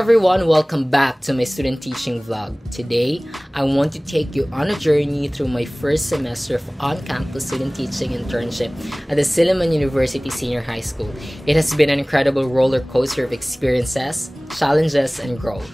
everyone, welcome back to my student teaching vlog. Today, I want to take you on a journey through my first semester of on-campus student teaching internship at the Silliman University Senior High School. It has been an incredible roller coaster of experiences, challenges, and growth.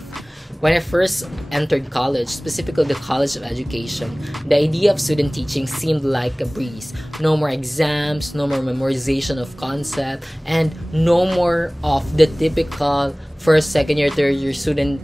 When I first entered college, specifically the College of Education, the idea of student teaching seemed like a breeze. No more exams, no more memorization of concept, and no more of the typical first, second year, third year student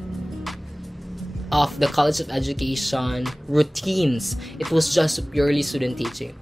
of the College of Education routines. It was just purely student teaching.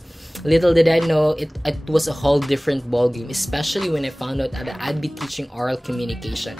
Little did I know it, it was a whole different ballgame, especially when I found out that I'd be teaching oral communication.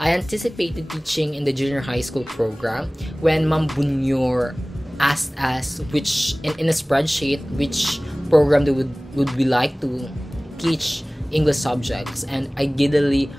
I anticipated teaching in the junior high school program when Mam Bunyor asked us which in, in a spreadsheet which program they would, would we like to teach English subjects and I giddily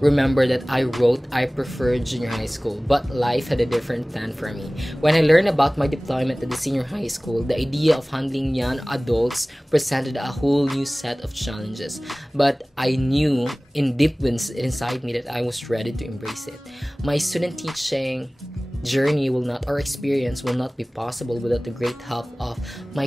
remember that I wrote I preferred junior high school, but life had a different plan for me. When I learned about my deployment at the senior high school, the idea of handling young adults presented a whole new set of challenges. But I knew in deep inside me that I was ready to embrace it. My student teaching journey will not or experience will not be possible without the great help of my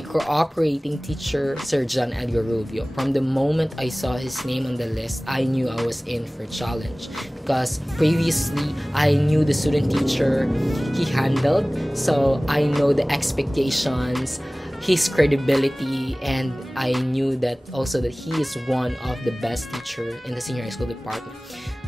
cooperating teacher Sir John Edgar Rubio. From the moment I saw his name on the list, I knew I was in for challenge because previously I knew the student teacher he handled, so I know the expectations his credibility and I knew that also that he is one of the best teacher in the senior high school department.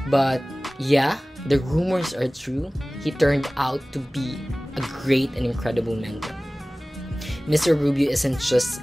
But yeah, the rumors are true. He turned out to be a great and incredible mentor. Mr. Rubio isn't just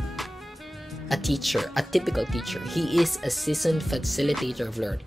a teacher, a typical teacher. He is a seasoned facilitator of learning.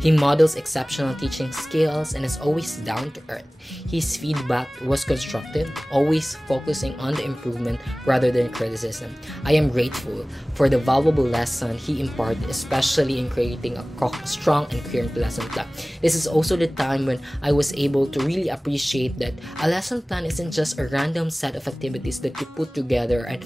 He models exceptional teaching skills and is always down to earth. His feedback was constructive, always focusing on the improvement rather than criticism. I am grateful for the valuable lesson he imparted, especially in creating a strong and coherent lesson plan. This is also the time when I was able to really appreciate that a lesson plan isn't just a random set of activities that you put together and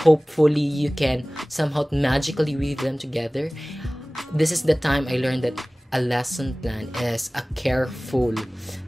hopefully you can somehow magically weave them together. This is the time I learned that a lesson plan is a careful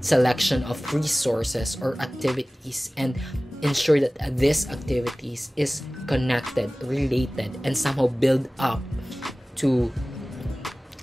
selection of resources or activities and ensure that these activities is connected, related, and somehow build up to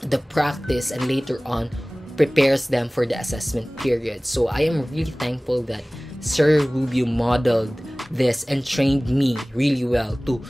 the practice and later on prepares them for the assessment period. So I am really thankful that Sir Rubio modeled this and trained me really well to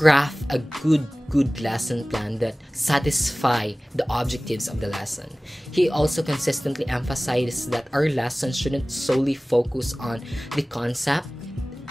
craft a good good lesson plan that satisfy the objectives of the lesson. He also consistently emphasizes that our lesson shouldn't solely focus on the concept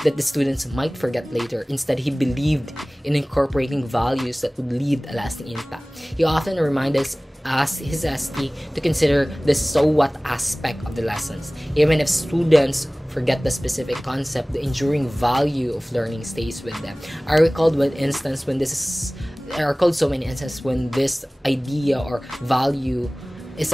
that the students might forget later. Instead, he believed in incorporating values that would leave a lasting impact. He often reminded us as his ST to consider the so what aspect of the lessons. Even if students forget the specific concept, the enduring value of learning stays with them. I recalled one instance when this is I recalled so many instances when this idea or value is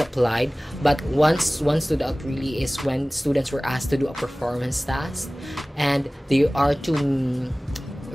applied but once one stood out really is when students were asked to do a performance task and they are to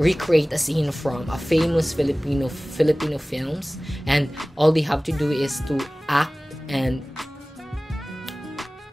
recreate a scene from a famous Filipino Filipino films and all they have to do is to act and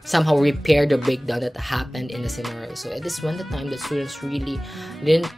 somehow repair the breakdown that happened in the scenario. So it is one the time that students really didn't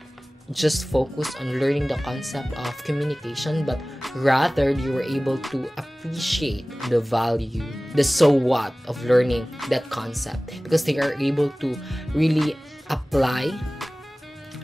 just focus on learning the concept of communication, but rather you were able to appreciate the value, the so what of learning that concept because they are able to really apply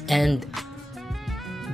and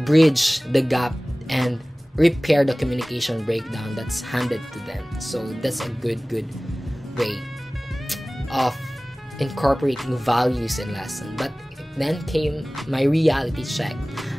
bridge the gap and repair the communication breakdown that's handed to them. So that's a good, good way of incorporating values in lesson. But then came my reality check.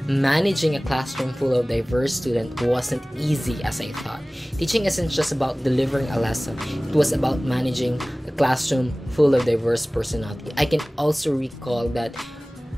Managing a classroom full of diverse students wasn't easy as I thought. Teaching isn't just about delivering a lesson, it was about managing a classroom full of diverse personality. I can also recall that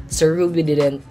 Sir Rubio didn't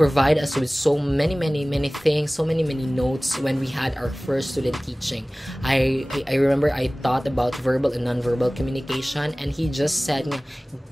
provide us with so many many many things so many many notes when we had our first student teaching. I i, remember i thought about verbal and nonverbal communication and he just said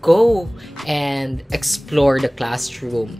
go and explore the classroom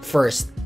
first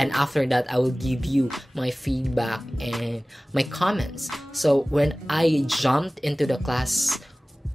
and after that i will give you my feedback and my comments. So when i jumped into the class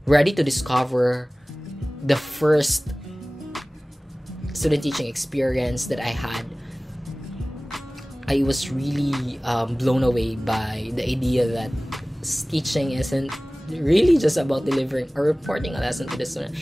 ready to discover the first student teaching experience that I had, I was really um, blown away by the idea that teaching isn't really just about delivering or reporting a lesson to the student.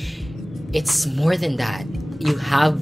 It's more than that. You have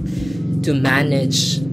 to manage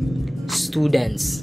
students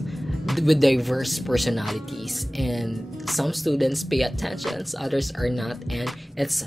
with diverse personalities and some students pay attention others are not and it's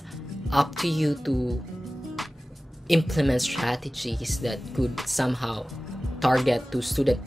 up to you to implement strategies that could somehow target to student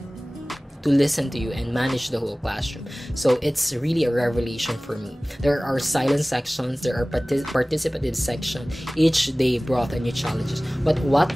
to listen to you and manage the whole classroom. So it's really a revelation for me. There are silent sections, there are partic- participative sections. Each day brought a new challenges. But what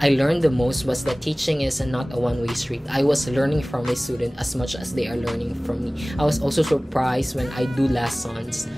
I learned the most was that teaching is not a one-way street. I was learning from my student as much as they are learning from me. I was also surprised when I do lessons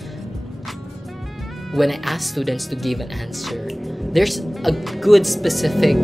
when I ask students to give an answer, there's a good specific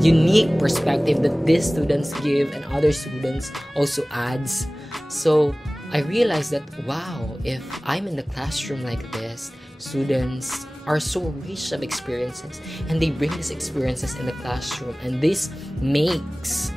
unique perspective that these students give and other students also adds. So I realized that wow, if I'm in the classroom like this, students are so rich of experiences and they bring these experiences in the classroom and this makes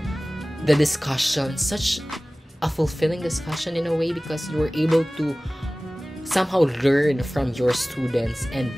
the discussion such a fulfilling discussion in a way because you were able to somehow learn from your students and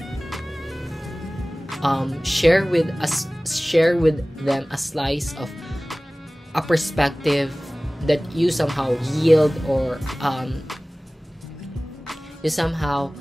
um, share with us share with them a slice of a perspective that you somehow yield or um, you somehow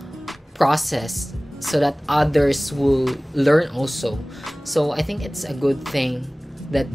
process so that others will learn also. So i think it's a good thing that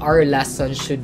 our lesson should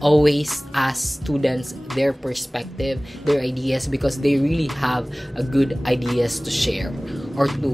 always ask students their perspective, their ideas because they really have a good ideas to share or to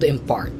to impart.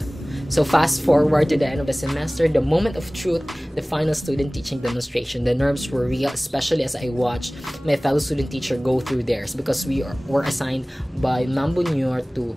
So fast forward to the end of the semester, the moment of truth, the final student teaching demonstration. The nerves were real, especially as I watched my fellow student teacher go through theirs because we are, were assigned by Mambo to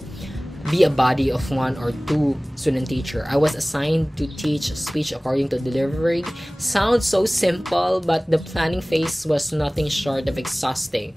be a body of one or two student teacher. I was assigned to teach speech according to delivery. Sounds so simple, but the planning phase was nothing short of exhausting.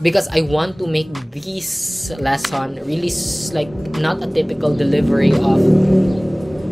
Because I want to make this lesson really like not a typical delivery of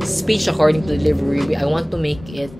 speech according to delivery. I want to make it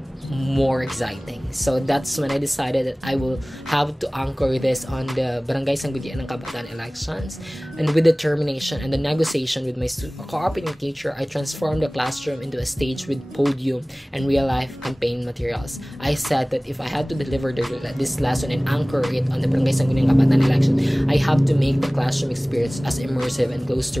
more exciting. So that's when I decided that I will have to anchor this on the Barangay Sangguniang ng Kabataan elections. And with determination and the negotiation with my cooperating teacher, I transformed the classroom into a stage with podium and real-life campaign materials. I said that if I had to deliver the, this lesson and anchor it on the Barangay Sangguniang Kabataan election, I have to make the classroom experience as immersive and close to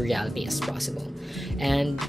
reality as possible. And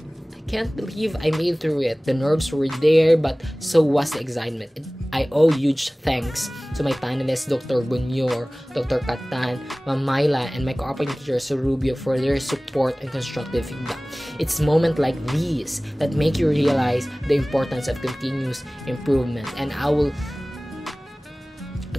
can't believe I made through it. The nerves were there, but so was the excitement. I owe huge thanks to my panelists, Dr. Bunyor, Dr. Katan, Mamayla, and my cooperating teacher, Sir Rubio, for their support and constructive feedback. It's moments like these that make you realize the importance of continuous improvement, and I will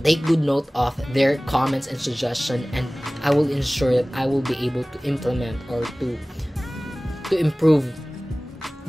take good note of their comments and suggestions and I will ensure that I will be able to implement or to to improve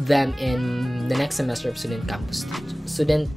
them in the next semester of student campus student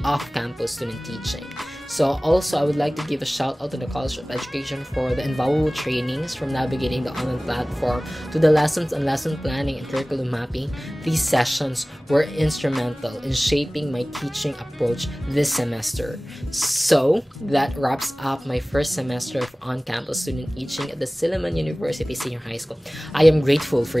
off-campus student teaching so also I would like to give a shout out to the College of Education for the invaluable trainings from navigating the online platform to the lessons and lesson planning and curriculum mapping. These sessions were instrumental in shaping my teaching approach this semester. So that wraps up my first semester of on-campus student teaching at the Silliman University Senior High School. I am grateful for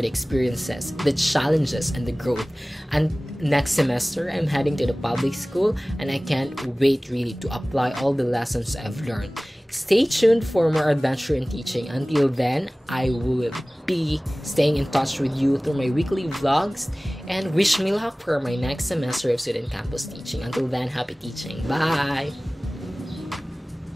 the experiences, the challenges, and the growth. And next semester, I'm heading to the public school and I can't wait really to apply all the lessons I've learned. Stay tuned for more adventure in teaching. Until then, I will be staying in touch with you through my weekly vlogs and wish me luck for my next semester of student campus teaching. Until then, happy teaching. Bye!